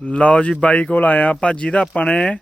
ਲਓ ਜੀ, ਬਾਈ ਕੋਲ ਆਇਆ ਭਾਜੀ ਦਾ ਆਪਾਂ ਨੇ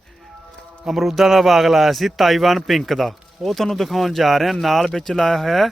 ਅਮਰੂਦਾਂ ਦਾ ਬਾਗ ਲਾਇਆ ਸੀ, ਤਾਈਵਾਨ ਪਿੰਕ ਦਾ। ਉਹ ਤੁਹਾਨੂੰ ਦਿਖਾਉਣ ਜਾ ਰਹੇ ਹਾਂ, ਨਾਲ ਵਿੱਚ ਲਾਇਆ ਹੋਇਆ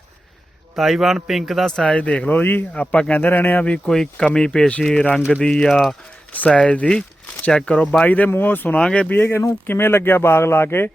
ਤਾਈਵਾਨ ਪਿੰਕ ਦਾ ਸਾਈਜ਼ ਦੇਖ ਲਓ ਜੀ। ਆਪਾਂ ਕਹਿੰਦੇ ਰਹਿਣੇ ਆ ਵੀ ਕੋਈ ਕਮੀ ਪੇਸ਼ੀ, ਰੰਗ ਦੀ ਜਾਂ ਸਾਈਜ਼ ਦੀ ਚੈੱਕ ਕਰੋ। ਬਾਈ ਦੇ ਮੂੰਹੋਂ ਸੁਣਾਂਗੇ ਵੀ ਇਹ ਇਹਨੂੰ ਕਿਵੇਂ ਲੱਗਿਆ ਬਾਗ ਲਾ ਕੇ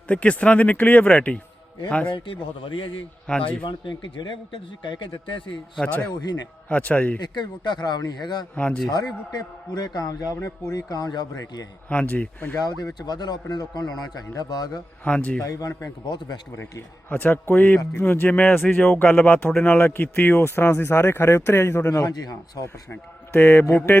ਤੇ ਕਿਸ ਤਰ੍ਹਾਂ ਦੀ ਨਿਕਲੀ ਹੈ ਵੈਰਾਈਟੀ ਇਹ ਹਾਂ। ਵੈਰਾਈਟੀ ਬਹੁਤ ਵਧੀਆ ਜੀ। ਹਾਂਜੀ। ਤਾਈਵਾਨ ਪਿੰਕ ਜਿਹੜੇ ਬੂਟੇ ਤੁਸੀਂ ਕਹਿ ਕੇ ਦਿੱਤੇ ਸੀ ਅੱਛਾ। ਸਾਰੇ ਉਹੀ ਨੇ। ਅੱਛਾ ਜੀ। ਇੱਕ ਵੀ ਬੂਟਾ ਖਰਾਬ ਨਹੀਂ ਹੈਗਾ। ਹਾਂਜੀ। ਸਾਰੇ ਬੂਟੇ ਪੂਰੇ ਕਾਮਯਾਬ ਨੇ ਪੂਰੀ ਕਾਮਯਾਬ ਵੈਰਾਈਟੀ ਹੈ ਇਹ। ਹਾਂਜੀ। ਪੰਜਾਬ ਦੇ ਵਿੱਚ ਵੱਧ ਲਓ ਆਪਣੇ ਲੋਕਾਂ ਨੂੰ ਲਾਉਣਾ ਚਾਹੀਦਾ ਬਾਗ। ਹਾਂਜੀ। ਤਾਈਵਾਨ ਪਿੰਕ ਬਹੁਤ ਬੈਸਟ ਵੈਰਾਈਟੀ ਹੈ ਅੱਛਾ ਕੋਈ ਜਿਵੇਂ ਅਸੀਂ ਜੋ ਗੱਲਬਾਤ ਤੁਹਾਡੇ ਨਾਲ ਕੀਤੀ ਉਸ ਤਰ੍ਹਾਂ ਅਸੀਂ ਸਾਰੇ ਖਰੇ ਉਤਰੇ ਆ ਜੀ ਤੁਹਾਡੇ ਨਾਲ? ਹਾਂਜੀ ਹਾਂ 100% ਤੇ ਬੂਟੇ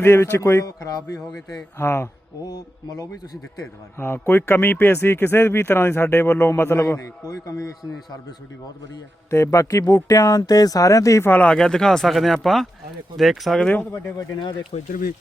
ਦੇ ਵਿੱਚ ਕੋਈ ਖਰਾਬ ਵੀ ਹੋ ਗਏ ਤੇ ਹਾਂ। ਉਹ ਮਤਲਬ ਵੀ ਤੁਸੀਂ ਦਿੱਤੇ ਦੁਬਾਰਾ ਹਾਂ ਕੋਈ ਕਮੀ ਪੇਸੀ ਕਿਸੇ ਵੀ ਤਰ੍ਹਾਂ ਦੀ ਸਾਡੇ ਵੱਲੋਂ ਮਤਲਬ? ਨਹੀਂ, ਕੋਈ ਕਮੀ ਇਸ ਨਹੀਂ ਸਰਵਿਸ ਤੁਹਾਡੀ ਬਹੁਤ ਵਧੀਆ ਤੇ ਬਾਕੀ ਬੂਟਿਆਂ ਤੇ ਸਾਰਿਆਂ ਤੇ ਹੀ ਫਲ ਆ ਗਿਆ ਦਿਖਾ ਸਕਦੇ ਹਾਂ ਆਪਾਂ। ਆਹ ਦੇਖੋ ਦੇਖ ਸਕਦੇ ਹੋ। ਬਹੁਤ ਵੱਡੇ ਵੱਡੇ ਨੇ ਆਹ ਦੇਖੋ ਇੱਧਰ ਵੀ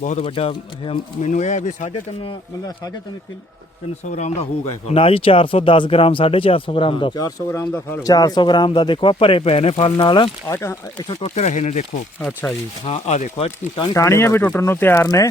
ਬਹੁਤ ਵੱਡਾ ਇਹ ਮੈਨੂੰ ਇਹ ਹੈ ਵੀ 3.5 ਮਤਲਬ 3.5 ਕਿਲੋ 300 ਗ੍ਰਾਮ ਦਾ ਹੋਊਗਾ ਇਹ ਫਲ। ਨਾ ਜੀ 410 ਗ੍ਰਾਮ 450 ਗ੍ਰਾਮ ਦਾ। 400 ਗ੍ਰਾਮ ਦਾ ਫਲ ਹੋਊਗਾ। 400 ਗ੍ਰਾਮ ਦਾ ਦੇਖੋ ਆ ਭਰੇ ਪਏ ਨੇ ਫਲ ਨਾਲ। ਆ ਤਾਂ ਇੱਥੋਂ ਟੁੱਟ ਰਹੇ ਨੇ ਦੇਖੋ। ਅੱਛਾ ਜੀ। ਹਾਂ ਆ ਦੇਖੋ ਆਹ ਟਾਹਣੀ ਟਾਣੀਆਂ ਵੀ ਟੁੱਟਣ ਨੂੰ ਤਿਆਰ ਨੇ।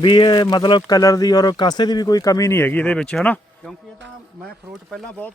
ਵੀ ਇਹ ਮਤਲਬ ਕਲਰ ਦੀ ਔਰ ਕਾਸੇ ਦੀ ਵੀ ਕੋਈ ਕਮੀ ਨਹੀਂ ਹੈਗੀ ਇਹਦੇ ਵਿੱਚ ਹਨਾ? ਕਿਉਂਕਿ ਇਹ ਤਾਂ ਮੈਂ ਫਰੂਟ ਪਹਿਲਾਂ ਬਹੁਤ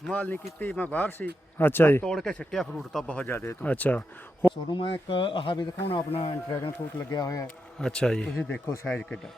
ਸੰਭਾਲ ਨਹੀਂ ਕੀਤੀ ਮੈਂ ਬਾਹਰ ਸੀ। ਅੱਛਾ ਜੀ। ਤੋੜ ਕੇ ਸਿੱਟਿਆ ਫਰੂਟ ਤਾਂ ਬਹੁਤ ਜ਼ਿਆਦਾ ਤੋਂ। ਅੱਛਾ। ਤੁਹਾਨੂੰ ਮੈਂ ਇੱਕ ਆਹ ਵੀ ਦਿਖਾਉਣਾ ਆਪਣਾ ਡਰੈਗਨ ਫਰੂਟ ਲੱਗਿਆ ਹੋਇਆ। ਹੈ ਅੱਛਾ ਜੀ। ਤੁਸੀਂ ਦੇਖੋ ਸਾਈਜ਼ ਕਿੱਡਾ।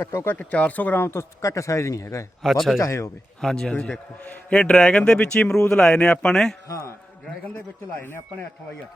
ਘੱਟੋ ਘੱਟ 400 ਗ੍ਰਾਮ ਤੋਂ ਘੱਟ ਸਾਈਜ਼ ਨਹੀਂ ਹੈਗਾ ਇਹ। ਅੱਛਾ ਵੱਧ ਜੀ। ਚਾਹੇ ਹੋਵੇ। ਹਾਂਜੀ ਤੁਸੀਂ ਹਾਂਜੀ। ਦੇਖੋ। ਇਹ ਡਰੈਗਨ ਦੇ ਵਿੱਚ ਹੀ ਅਮਰੂਦ ਲਾਏ ਨੇ ਆਪਾਂ ਨੇ। ਹਾਂ ਡਰੈਗਨ ਦੇ ਵਿੱਚ ਲਾਏ ਨੇ ਆਪਾਂ ਨੇ 8 ਬਾਈ 8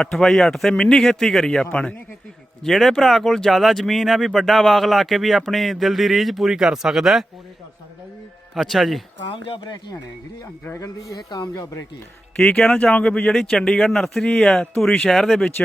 8 ਬਾਈ 8 ਤੇ ਮਿੰਨੀ ਖੇਤੀ ਕਰੀ ਆ ਆਪਾਂ ਨੇ। ਇਹਨੇ ਖੇਤੀ ਕੀਤੀ। ਜਿਹੜੇ ਭਰਾ ਕੋਲ ਜ਼ਿਆਦਾ ਜ਼ਮੀਨ ਹੈ ਵੀ ਵੱਡਾ ਬਾਗ ਲਾ ਕੇ ਵੀ ਆਪਣੀ ਦਿਲ ਦੀ ਰੀਝ ਪੂਰੀ ਕਰ ਸਕਦਾ ਹੈ। ਪੂਰੇ ਕਰ ਸਕਦਾ ਜੀ। ਅੱਛਾ ਜੀ। ਕਾਮਯਾਬ ਵੈਰਾਈਟੀਆਂ ਨੇ ਜਿਹੜੀ ਡਰੈਗਨ ਦੀ ਇਹ ਕਾਮਯਾਬ ਵੈਰਾਈਟੀ ਹੈ। ਕੀ ਕਹਿਣਾ ਚਾਹੋਗੇ ਵੀ ਜਿਹੜੀ ਚੰਡੀਗੜ੍ਹ ਨਰਸਰੀ ਹੈ ਧੂਰੀ ਸ਼ਹਿਰ ਦੇ ਵਿੱਚ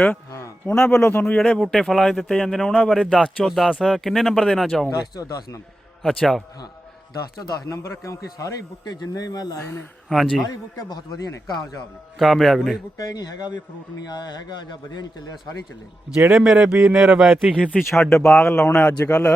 ਉਹਨਾਂ ਵੱਲੋਂ ਤੁਹਾਨੂੰ ਜਿਹੜੇ ਬੂਟੇ ਫਲਾਂ ਦੇ ਦਿੱਤੇ ਜਾਂਦੇ ਨੇ ਉਹਨਾਂ ਬਾਰੇ 10 ਚੋਂ 10 ਕਿੰਨੇ ਨੰਬਰ ਦੇਣਾ ਚਾਹੋਗੇ? 10 ਚੋਂ 10 ਨੰਬਰ। ਅੱਛਾ। ਹਾਂ 10 ਚੋਂ 10 ਨੰਬਰ ਕਿਉਂਕਿ ਸਾਰੇ ਬੂਟੇ ਜਿੰਨੇ ਵੀ ਮੈਂ ਲਾਏ ਨੇ ਹਾਂਜੀ। ਸਾਰੇ ਬੂਟੇ ਬਹੁਤ ਵਧੀਆ ਨੇ ਕਾਮਯਾਬ ਨੇ। ਕਾਮਯਾਬ ਕੋਈ ਨੇ ਬੂਟਾ ਹੀ ਨਹੀਂ ਹੈਗਾ ਵੀ ਫਰੂਟ ਨਹੀਂ ਆਇਆ ਹੈਗਾ ਜਾਂ ਵਧੀਆ ਨਹੀਂ ਚੱਲਿਆ ਸਾਰੇ ਚੱਲੇ ਨੇ। ਜਿਹੜੇ ਮੇਰੇ ਵੀਰ ਨੇ ਰਵਾਇਤੀ ਖੇਤੀ ਛੱਡ ਬਾਗ ਲਾਉਣਾ ਅੱਜ ਕੱਲ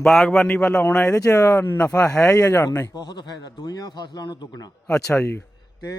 ਬਾਗਬਾਨੀ ਵੱਲ ਆਉਣਾ ਇਹਦੇ ਚ ਨਫਾ ਹੈ ਜਾਂ ਜਾਂ ਨਹੀਂ? ਬਹੁਤ ਫਾਇਦਾ ਦੂਈਆਂ ਫਸਲਾਂ ਨੂੰ ਦੁੱਗਣਾ। ਅੱਛਾ ਜੀ। ਤੇ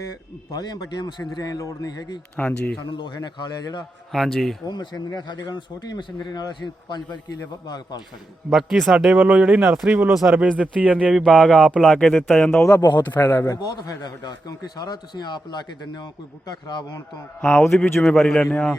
ਬਾਹਲੀਆਂ ਵੱਡੀਆਂ ਮਸ਼ੀਨਰੀਆਂ ਦੀ ਲੋੜ ਨਹੀਂ ਹੈਗੀ। ਹਾਂਜੀ। ਸਾਨੂੰ ਲੋਹੇ ਨੇ ਖਾ ਲਿਆ ਜਿਹੜਾ। ਹਾਂਜੀ। ਉਹ ਮਸ਼ੀਨਰੀਆਂ ਸਾਡੇ ਕੋਲ ਛੋਟੀ ਮਸ਼ੀਨਰੀ ਨਾਲ ਅਸੀਂ 5-5 ਕਿੱਲੇ ਬਾਗ ਪਾਲ ਸਕਦੇ ਹਾਂ। ਬਾਕੀ ਸਾਡੇ ਵੱਲੋਂ ਜਿਹੜੀ ਨਰਸਰੀ ਵੱਲੋਂ ਸਰਵਿਸ ਦਿੱਤੀ ਜਾਂਦੀ ਹੈ ਵੀ ਬਾਗ ਆਪ ਲਾ ਕੇ ਦਿੱਤਾ ਜਾਂਦਾ ਉਹਦਾ ਬਹੁਤ ਫਾਇਦਾ ਹੈ ਬਹੁਤ ਫਾਇਦਾ ਤੁਹਾਡਾ ਕਿਉਂਕਿ ਸਾਰਾ ਤੁਸੀਂ ਆਪ ਲਾ ਕੇ ਦਿੰਦੇ ਹੋ ਕੋਈ ਬੂਟਾ ਖਰਾਬ ਹੋਣ ਤੋਂ ਹਾਂ ਉਹਦੀ ਵੀ ਜ਼ਿੰਮੇਵਾਰੀ ਲੈਂਦੇ ਆ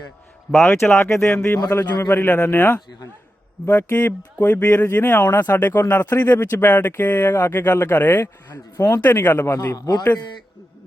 ਬਾਗ ਚਲਾ ਕੇ ਦੇਣ ਦੀ ਮਤਲਬ ਜ਼ਿੰਮੇਵਾਰੀ ਲੈ ਲੈਂਦੇ ਆ ਬਾਕੀ ਕੋਈ ਵੀਰ ਜਿਹਨੇ ਆਉਣਾ ਸਾਡੇ ਕੋਲ ਨਰਸਰੀ ਦੇ ਵਿੱਚ ਬੈਠ ਕੇ ਆ ਕੇ ਗੱਲ ਕਰੇ ਫੋਨ ਤੇ ਨਹੀਂ ਗੱਲ ਆ ਬੂਟੇ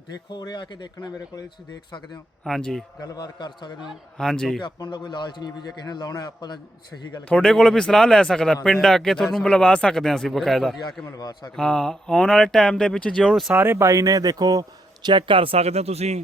ਦੇਖੋ ਉਰੇ ਆ ਕੇ ਦੇਖਣਾ ਮੇਰੇ ਕੋਲੇ ਤੁਸੀਂ ਦੇਖ ਸਕਦੇ ਹੋ। ਹਾਂਜੀ। ਗੱਲਬਾਤ ਕਰ ਸਕਦੇ ਹੋ। ਹਾਂਜੀ। ਕਿਉਂਕਿ ਆਪਾਂ ਨੂੰ ਤਾਂ ਕੋਈ ਲਾਲਚ ਨਹੀਂ ਵੀ ਜੇ ਕਿਸੇ ਨੇ ਲਾਉਣਾ ਹੈ, ਆਪਾਂ ਤਾਂ ਸਹੀ ਗੱਲ ਤੁਹਾਡੇ ਕੋਲ ਵੀ ਸਲਾਹ ਲੈ ਸਕਦਾ ਪਿੰਡ ਆ ਕੇ ਤੁਹਾਨੂੰ ਮਿਲਵਾ ਸਕਦੇ ਹਾਂ ਅਸੀਂ ਬਕਾਇਦਾ। ਜੀ ਆ ਕੇ ਮਿਲਵਾ ਸਕਦੇ ਹੋ। ਹਾਂ ਆਉਣ ਵਾਲੇ ਟਾਈਮ ਦੇ ਵਿੱਚ ਜੋ ਸਾਰੇ ਬਾਈ ਨੇ ਦੇਖੋ ਚੈੱਕ ਕਰ ਸਕਦੇ ਹੋ ਤੁਸੀਂ।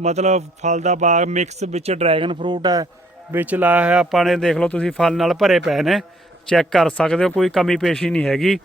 ਮਤਲਬ ਫਲ ਦਾ ਬਾਗ ਮਿਕਸ ਵਿੱਚ ਡਰੈਗਨ ਫਰੂਟ ਹੈ ਵਿੱਚ ਲਾਇਆ ਹੋਇਆ ਆਪਾਂ ਨੇ ਦੇਖ ਲਓ ਤੁਸੀਂ ਫਲ ਨਾਲ ਭਰੇ ਪਏ ਨੇ। ਚੈੱਕ ਕਰ ਸਕਦੇ ਹੋ ਕੋਈ ਕਮੀ ਪੇਸ਼ੀ ਨਹੀਂ ਹੈਗੀ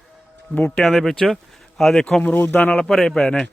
ਬੂਟਿਆਂ ਦੇ ਵਿੱਚ। ਆ ਦੇਖੋ ਅਮਰੂਦਾਂ ਨਾਲ ਭਰੇ ਪਏ ਨੇ।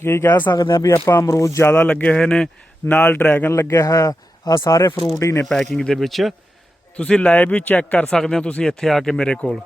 ਕੀ ਕਹਿ ਸਕਦੇ ਆ ਵੀ ਆਪਾਂ ਅਮਰੂਦ ਜ਼ਿਆਦਾ ਲੱਗੇ ਹੋਏ ਨੇ, ਨਾਲ ਡਰੈਗਨ ਲੱਗਿਆ ਹੋਇਆ ਆ ਸਾਰੇ ਫਰੂਟ ਹੀ ਨੇ ਪੈਕਿੰਗ ਦੇ ਵਿੱਚ। ਤੁਸੀਂ ਲਾਈਵ ਵੀ ਚੈੱਕ ਕਰ ਸਕਦੇ ਹੋ, ਤੁਸੀਂ ਇੱਥੇ ਆ ਕੇ ਮੇਰੇ ਕੋਲ।